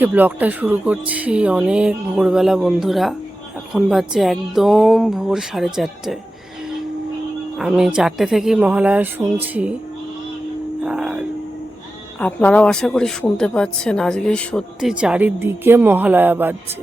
আজকে ব্লগটা শুরু করছি অনেক ভোরবেলা, বন্ধুরা। এখন বাজছে একদম ভোর সাড়ে চারটে। আমি চারটে থেকেই মহালয়া শুনছি। আর আপনারাও আশা করি শুনতে পাচ্ছেন, আজকে সত্যি চারিদিকে মহালয়া বাজছে।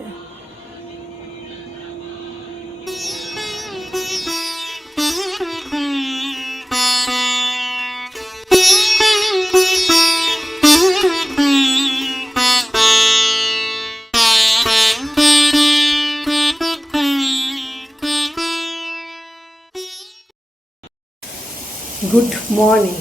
মর্নিং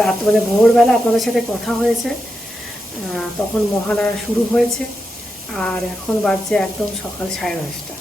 রাত মানে ভোরবেলা আপনাদের সাথে কথা হয়েছে তখন মহালয়া শুরু হয়েছে, আর এখন বাজছে একদম সকাল সাড়ে দশটা।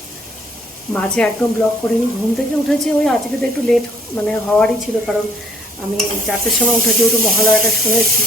মাঝে একদম ব্লক করিনি ঘুম থেকে উঠেছি ওই আজকে তো একটু লেট মানে হওয়ারই ছিল, কারণ আমি চারটের সময় উঠেছি একটু মহালয়াটা শুনেছি,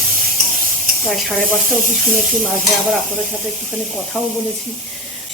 প্রায় সাড়ে পাঁচটা অবধি শুনেছি। মাঝে আবার আপনাদের সাথে একটুখানি কথাও বলেছি।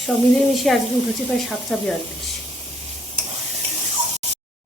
সব মিলেমিশে আজকে উঠেছি প্রায় সাতটা বিয়াল্লিশ।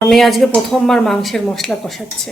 আমি আজকে প্রথমবার মাংসের মশলা কষাচ্ছে।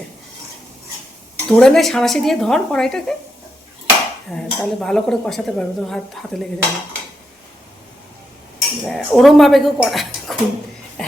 ধরে নে সাঁড়াশি দিয়ে ধর কড়াইটাকে। হ্যাঁ তাহলে ভালো করে কষাতে পারবে তো হাত হাতে লেগে যাবে। হ্যাঁ, ওরমভাবে কেউ করা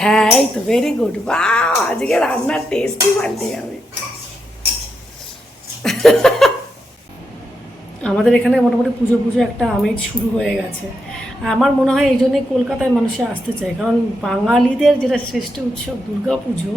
হ্যাঁ এই তো ভেরি গুড বা আজকে রান্নার টেস্টই পাল্টে যাবে আমাদের এখানে মোটামুটি পুজো পুজো একটা আমেজ শুরু হয়ে গেছে। আমার মনে হয় এই জন্যই কলকাতায় মানুষে আসতে চায়। কারণ বাঙালিদের যেটা শ্রেষ্ঠ উৎসব দুর্গা পুজো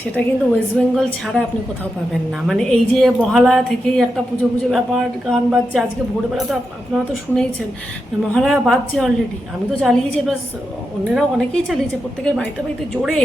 সেটা কিন্তু ওয়েস্ট বেঙ্গল ছাড়া আপনি কোথাও পাবেন না। মানে এই যে মহালয়া থেকেই একটা পুজো পুজো ব্যাপার, গান বাজছে, আজকে ভোরবেলা তো আপনারা তো শুনেইছেন, মহালয়া বাজছে অলরেডি আমি তো চালিয়েছি প্লাস অন্যরাও অনেকেই চালিয়েছে, প্রত্যেকের বাড়িতে বাড়িতে জোরে,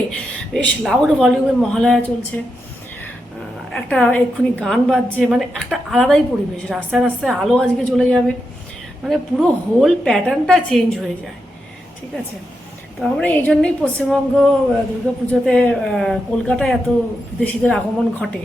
বেশ লাউড ভলিউমে মহালয়া চলছে। একটা এক্ষুনি গান বাজছে মানে একটা আলাদাই পরিবেশ, রাস্তায় রাস্তায় আলো আজকে চলে যাবে। মানে পুরো হোল প্যাটার্নটা চেঞ্জ হয়ে যায়। ঠিক আছে? তো আমরা এই জন্যই পশ্চিমবঙ্গ পুজোতে কলকাতায় এত বিদেশিদের আগমন ঘটে।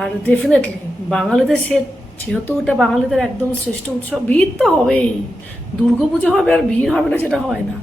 আর ডেফিনেটলি বাঙালিদের সে, যেহেতু ওটা বাঙালিদের একদম শ্রেষ্ঠ উৎসব, ভিড় তো হবেই। পুজো হবে আর ভিড় হবে না সেটা হয় না।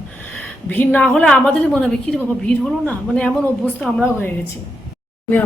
ভিড় না হলে আমাদেরই মনে হবে, কী বাবা, ভিড় হলো না? মানে এমন অভ্যস্ত আমরাও হয়ে গেছি।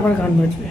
আবার গান বাজবে।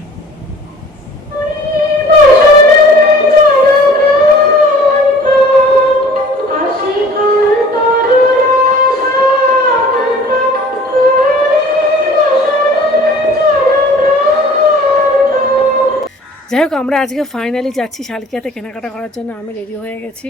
যাই হোক আমরা আজকে ফাইনালি যাচ্ছি শালকিয়াতে কেনাকাটা করার জন্য। আমি রেডি হয়ে গেছি।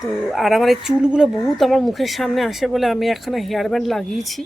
তো, আর আমার এই চুলগুলো বহুত আমার মুখের সামনে আসে বলে আমি একখানা হেয়ার ব্যান্ড লাগিয়েছি।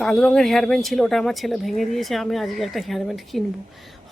কালো রঙের হেয়ার ব্যান্ড ছিল, ওটা আমার ছেলে ভেঙে দিয়েছে, আমি আজকে একটা হেয়ার ব্যান্ড কিনবো।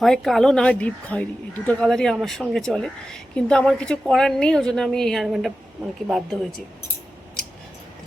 হয় কালো, না হয় ডিপ খয়েরি এই দুটো কালারই আমার সঙ্গে চলে। কিন্তু আমার কিছু করার নেই, ওই জন্য আমি এই হেয়ার ব্যান্ডটা আর কি বাধ্য হয়েছি।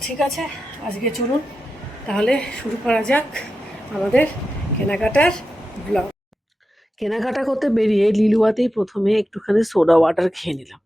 ঠিক আছে, আজকে চলুন। তাহলে শুরু করা যাক আমাদের কেনাকাটার ব্লগ কেনাকাটা করতে বেরিয়ে লিলুয়াতেই প্রথমে একটুখানি সোডা ওয়াটার খেয়ে নিলাম।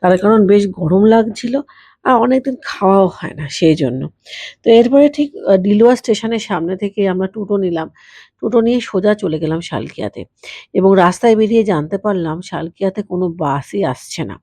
তার কারণ বেশ গরম লাগছিল আর অনেকদিন খাওয়াও হয় না সেই জন্য। তো এরপরে ঠিক লিলুয়া স্টেশনের সামনে থেকে আমরা টোটো নিলাম। টোটো নিয়ে সোজা চলে গেলাম শালকিয়াতে এবং রাস্তায় বেরিয়ে জানতে পারলাম শালকিয়াতে কোনো বাসই আসছে না।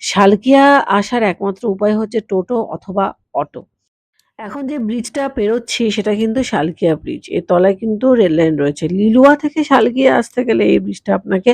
শালকিয়া আসার একমাত্র উপায় হচ্ছে টোটো অথবা অটো। এখন যে ব্রিজটা পেরোচ্ছি, সেটা কিন্তু শালকিয়া ব্রিজের তলায় কিন্তু রেল লাইন রয়েছে। লিলুয়া থেকে শালকিয়া আসতে গেলে এই ব্রিজটা আপনাকে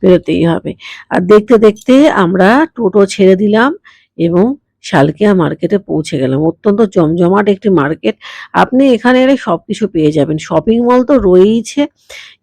পেরোতেই হবে। আর দেখতে দেখতে আমরা টোটো ছেড়ে দিলাম এবং শালকিয়া মার্কেটে পৌঁছে গেলাম। অত্যন্ত জমজমাট একটি মার্কেট আপনি এখানে এলে সব কিছু পেয়ে যাবেন। শপিং মল তো রয়েইছে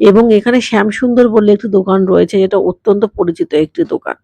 এবং এখানে শ্যামসুন্দর বলে একটি দোকান রয়েছে, যেটা অত্যন্ত পরিচিত একটি দোকান।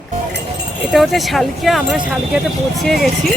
এটা হচ্ছে শালকিয়া। আমরা শালকিয়াতে পৌঁছে গেছি।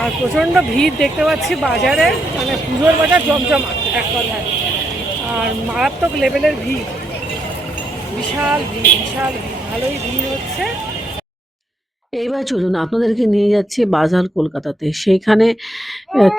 আর প্রচণ্ড ভিড় দেখতে পাচ্ছি বাজারে মানে পুজোর বাজার জমজমাট এক কথায়। আর মারাত্মক লেভেলের ভিড়। বিশাল ভিড় বিশাল ভিড় ভালোই ভিড় হচ্ছে। এইবার চলুন আপনাদেরকে নিয়ে যাচ্ছি বাজার কলকাতাতে। সেইখানে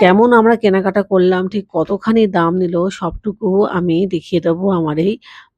কেমন আমরা কেনাকাটা করলাম ঠিক কতখানি দাম নিল সবটুকু আমি দেখিয়ে দেবো আমার এই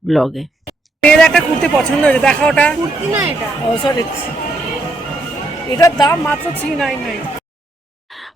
ব্লগে। মেয়ের একটা কুর্তি পছন্দ হয়েছে দেখা ওটা। কুর্তি না এটা? ও সরি এটার দাম মাত্র থ্রি নাইন নাইন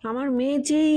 আমার মেয়ে যেই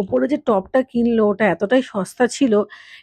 ওপরে যে টপটা কিনলো ওটা এতটাই সস্তা ছিল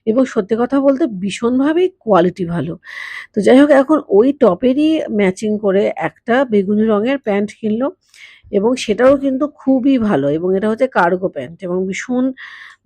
এবং সত্যি কথা বলতে ভীষণভাবেই কোয়ালিটি ভালো। তো যাই হোক, এখন ওই টপেরই ম্যাচিং করে একটা বেগুনি রঙের প্যান্ট কিনলো এবং সেটাও কিন্তু খুবই ভালো এবং এটা হচ্ছে কার্গো প্যান্ট এবং ভীষণ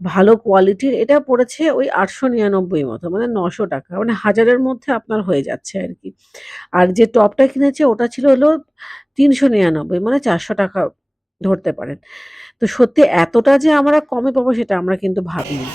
ভালো কোয়ালিটির। এটা পড়েছে ওই ৳৮৯৯ মতো মানে ৳৯০০ মানে হাজারের মধ্যে আপনার হয়ে যাচ্ছে আর কি আর যে টপটা কিনেছে ওটা ছিল হলো ৳৩৯৯ মানে ৳৪০০ ধরতে পারেন। তো সত্যি এতটা যে আমরা কমে পাবো সেটা আমরা কিন্তু ভাবিনি।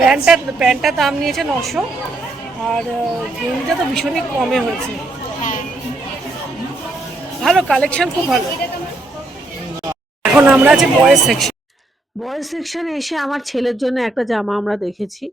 প্যান্টটার প্যান্টটার দাম নিয়েছে নশো আর গেঞ্জিটা তো ভীষণই কমে হয়েছে। হ্যাঁ ভালো কালেকশন খুব ভালো। এখন আমরা আছি বয়েজ সেকশন। বয়েজ সেকশনে এসে আমার ছেলের জন্য একটা জামা আমরা দেখেছি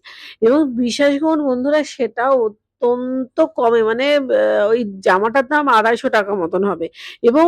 এবং বিশ্বাস করুন বন্ধুরা সেটাও অত্যন্ত কমে মানে ওই জামাটার দাম ৳২৫০ মতন হবে এবং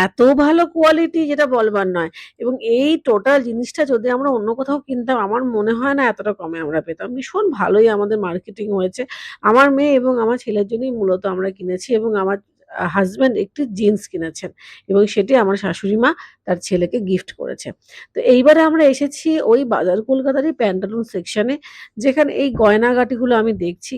এত ভালো কোয়ালিটি যেটা বলবার নয় এবং এই টোটাল জিনিসটা যদি আমরা অন্য কোথাও কিনতাম, আমার মনে হয় না এতটা কমে আমরা পেতাম। ভীষণ ভালোই আমাদের মার্কেটিং হয়েছে। আমার মেয়ে এবং আমার ছেলের জন্যই মূলত আমরা কিনেছি এবং আমার আ হাসব্যান্ড একটি জিন্স কিনেছেন এবং সেটি আমার শাশুড়ি মা তার ছেলেকে গিফট করেছে। তো এইবারে আমরা এসেছি ওই বাজার কলকাতারই প্যান্টালুন সেকশনে যেখানে এই গয়নাগাটিগুলো আমি দেখছি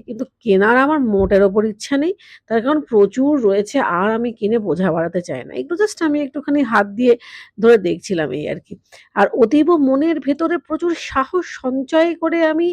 কিন্তু কেনার আমার মোটের ওপর ইচ্ছা নেই। তার কারণ প্রচুর রয়েছে আর আমি কিনে বোঝা বাড়াতে চাই না। এগুলো জাস্ট আমি একটুখানি হাত দিয়ে ধরে দেখছিলাম এই আর কি আর অতীব মনের ভেতরে প্রচুর সাহস সঞ্চয় করে আমি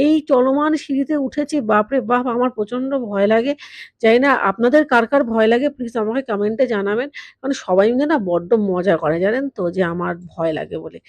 এই চলমান সিঁড়িতে উঠেছি। বাপরে বাপ! আমার প্রচণ্ড ভয় লাগে। জানি না আপনাদের কার, কার ভয় লাগে প্লিজ আমাকে কমেন্টে জানাবেন। কারণ সবাই মিলে না বড্ড মজা করে জানেন তো? যে আমার ভয় লাগে বলে।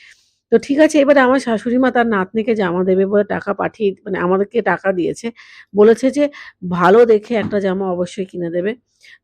তো ঠিক আছে, এবারে আমার শাশুড়ি মা তার নাতনিকে জামা দেবে বলে টাকা পাঠিয়ে মানে আমাদেরকে টাকা দিয়েছে। বলেছে যে, ভালো দেখে একটা জামা অবশ্যই কিনে দেবে।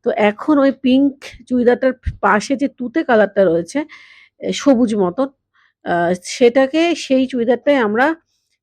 তো এখন ওই পিঙ্ক চুড়িদারটার পাশে যে তুতে কালারটা রয়েছে সবুজ মতন সেটাকে সেই চুড়িদারটাই আমরা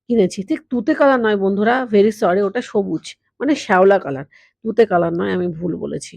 কিনেছি। ঠিক তুতে কালার নয় বন্ধুরা ভেরি সরি ওটা সবুজ। মানে শ্যাওলা কালার। তুতে কালার নয় আমি ভুল বলেছি।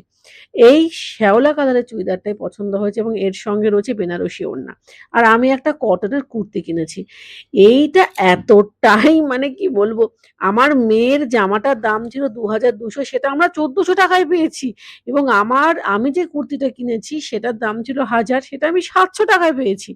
এই শ্যাওলা কালারের চুড়িদারটাই পছন্দ হয়েছে এবং এর সঙ্গে রয়েছে বেনারসি ওড়না। আর আমি একটা কটনের কুর্তি কিনেছি। এইটা এতটাই মানে কি বলব আমার মেয়ের জামাটার দাম ছিল ৳২২০০ সেটা আমরা ৳১৪০০ টাকায় পেয়েছি এবং আমার আমি যে কুর্তিটা কিনেছি সেটার দাম ছিল হাজার সেটা আমি সাতশো টাকায় পেয়েছি।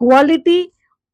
কোয়ালিটি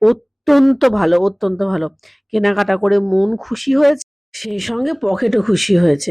অত্যন্ত ভালো, অত্যন্ত ভালো। কেনাকাটা করে মন খুশি হয়েছে সেই সঙ্গে পকেটও খুশি হয়েছে।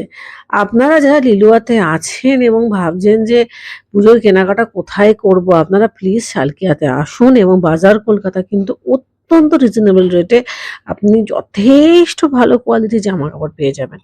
আপনারা যারা লিলুয়াতে আছেন এবং ভাবছেন যে পুজোর কেনাকাটা কোথায় করব? আপনারা প্লিজ শালকিয়াতে আসুন এবং বাজার কলকাতা কিন্তু অত্যন্ত রিজনেবল রেটে আপনি যথেষ্ট ভালো কোয়ালিটির জামাকাপড় পেয়ে যাবেন।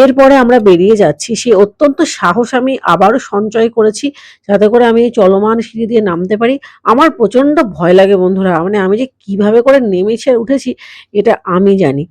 এরপরে আমরা বেরিয়ে যাচ্ছি। সে অত্যন্ত সাহস আমি আবারও সঞ্চয় করেছি যাতে করে আমি চলমান সিঁড়ি দিয়ে নামতে পারি। আমার প্রচণ্ড ভয় লাগে বন্ধুরা। মানে আমি যে কীভাবে করে নেমেছে উঠেছি এটা আমি জানি।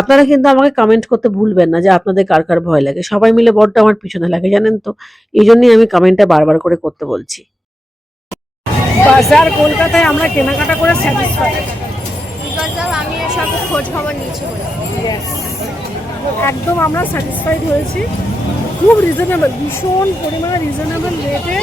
আপনারা কিন্তু আমাকে কমেন্ট করতে ভুলবেন না যে আপনাদের কার, কার ভয় লাগে। সবাই মিলে বড্ড আমার পিছনে লাগে জানেন তো? এই জন্যই আমি কমেন্টটা বারবার করে করতে বলছি। বাজার কলকাতায় আমরা কেনাকাটা করে স্যাটিসফাইড। বিকজ অফ আমি সব খোঁজ খবর নিয়েছি বলে একদম আমরা স্যাটিসফাইড হয়েছি। খুব রিজনেবল ভীষণ পরিমাণে রিজনেবল রেটে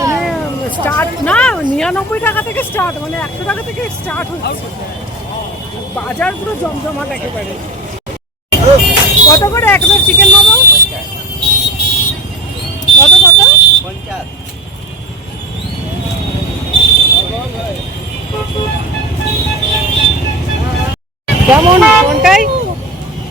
মানে স্টার্ট না ৳৯৯ থেকে স্টার্ট মানে ৳১০০ থেকে স্টার্ট হচ্ছে। বাজার পুরো জমজমাট একেবারে। কত করে এক প্লেট চিকেন মোমো? কত কত? কেমন? কোনটাই?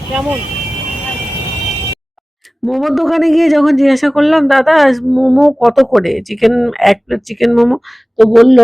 কেমন? মোমোর দোকানে গিয়ে যখন জিজ্ঞাসা করলাম, দাদা, মোমো কত করে? চিকেন, এক প্লেট চিকেন মোমো। তো বলল,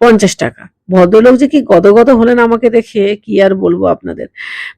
পঞ্চাশ টাকা। ভদ্রলোক যে কি গদগদ হলেন আমাকে দেখে, কি আর বলব আপনাদের?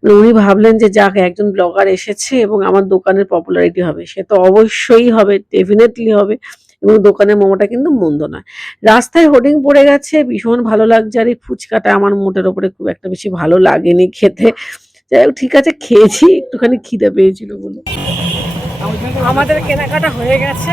মানে উনি ভাবলেন যে যাক, একজন ব্লগার এসেছে এবং আমার দোকানের পপুলারিটি হবে। সে তো অবশ্যই হবে ডেফিনেটলি হবে। এবং দোকানের মোমোটা কিন্তু মন্দ নয়। রাস্তায় হোর্ডিং পড়ে গেছে, ভীষণ ভালো লাগছে আর এই ফুচকাটা আমার মোটের ওপরে খুব একটা বেশি ভালো লাগেনি খেতে। যাই হোক, ঠিক আছে, খেয়েছি, একটুখানি খিদে পেয়েছিল বলে। আমাদের কেনাকাটা হয়ে গেছে।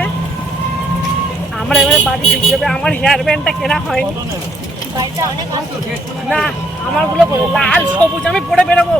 আমরা এবারে বাড়ি ফিরতে হবে। আমার হেয়ার ব্যান্ডটা কেনা হয়নি। না, আমারগুলো লাল, সবুজ, আমি পরে বেরোবো।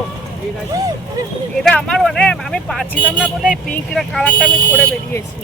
এটা আমার মানে আমি পাচ্ছিলাম না বলে পিঙ্ক কালারটা আমি পরে বেরিয়েছি।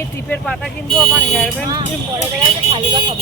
আমি টিপের পাতা কিনবো আমার হেয়ার ব্যান্ড বড় বেড়াতে ফালুদা খাব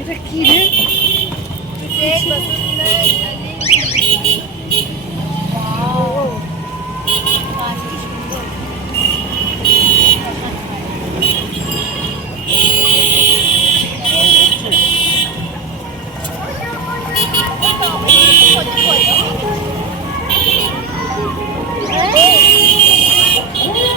এটা কি রে?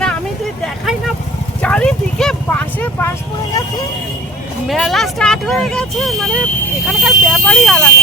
মানে আমি যদি দেখাই না, চারিদিকে বাসে বাস পড়ে গেছে, মেলা স্টার্ট হয়ে গেছে মানে এখানকার ব্যাপারই আলাদা।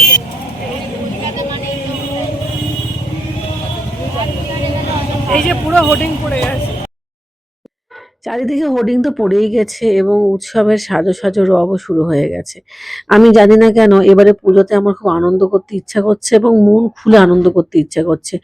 এই যে পুরো হোর্ডিং পড়ে গেছে। চারিদিকে হোর্ডিং তো পড়েই গেছে এবং উৎসবের সাজো সাজো রবও শুরু হয়ে গেছে। আমি জানি না কেন, এবারে পুজোতে আমার খুব আনন্দ করতে ইচ্ছা করছে এবং মন খুলে আনন্দ করতে ইচ্ছা করছে।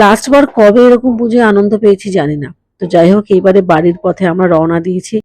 লাস্ট বার কবে এরকম পুজোয় আনন্দ পেয়েছি জানি না। তো যাই হোক এবারে বাড়ির পথে আমরা রওনা দিয়েছি।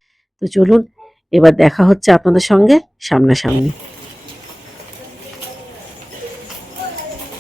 তো চলুন, এবার দেখা হচ্ছে আপনাদের সঙ্গে সামনাসামনি।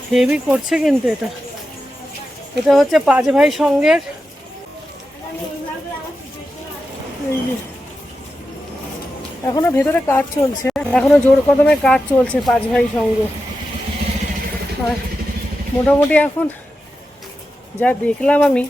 হেভি করছে কিন্তু এটা। এটা হচ্ছে পাঁচ ভাই সঙ্গের। এখনও ভেতরে কাজ চলছে। এখনও জোর কদমে কাজ চলছে পাঁচ ভাই সঙ্গে। আর মোটামুটি এখন যা দেখলাম আমি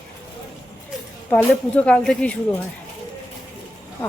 পারলে পুজো কাল থেকেই শুরু হয়।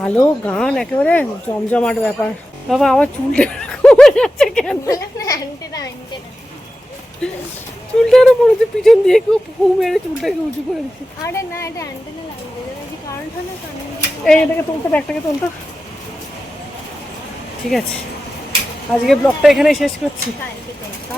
আলো গান একেবারে জমজমাট ব্যাপার। বাবা আমার চুলটা কমে যাচ্ছে কেন? চুলটা আরও মনে হচ্ছে পিছন দিয়ে কেউ ফু মেরে চুলটাকে উঁচু করে দিচ্ছে। আরে না এটা অ্যান্টেনা লাগবে কারেন্ট এই এটাকে তুলতো ব্যাগটাকে তুলতো। ঠিক আছে। আজকে ব্লগটা এখানেই শেষ করছি।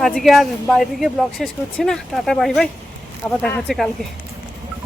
আজকে আর বাইরে গিয়ে ব্লগ শেষ করছি না। Tata bye bye. আবার দেখা হচ্ছে কালকে।